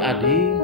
Adi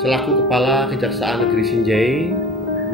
selaku Kepala Kejaksaan Negeri Sinjai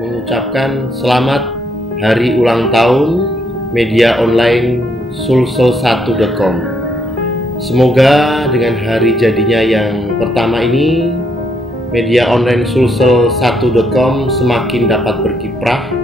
mengucapkan selamat hari ulang tahun media online sulsel1.com. Semoga dengan hari jadinya yang pertama ini media online sulsel1.com semakin dapat berkiprah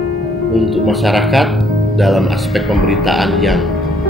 untuk masyarakat dalam aspek pemberitaan yang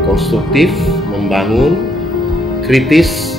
konstruktif, membangun, kritis,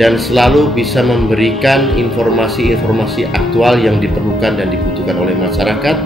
dan selalu bisa memberikan informasi-informasi aktual yang diperlukan dan dibutuhkan oleh masyarakat.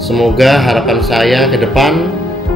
Semoga harapan saya ke depan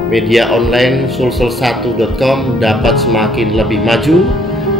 media online sulsel1.com dapat semakin lebih maju,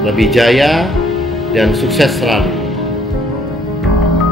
lebih jaya, dan sukses selalu.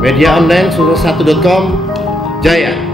Media online sulsel1.com jaya!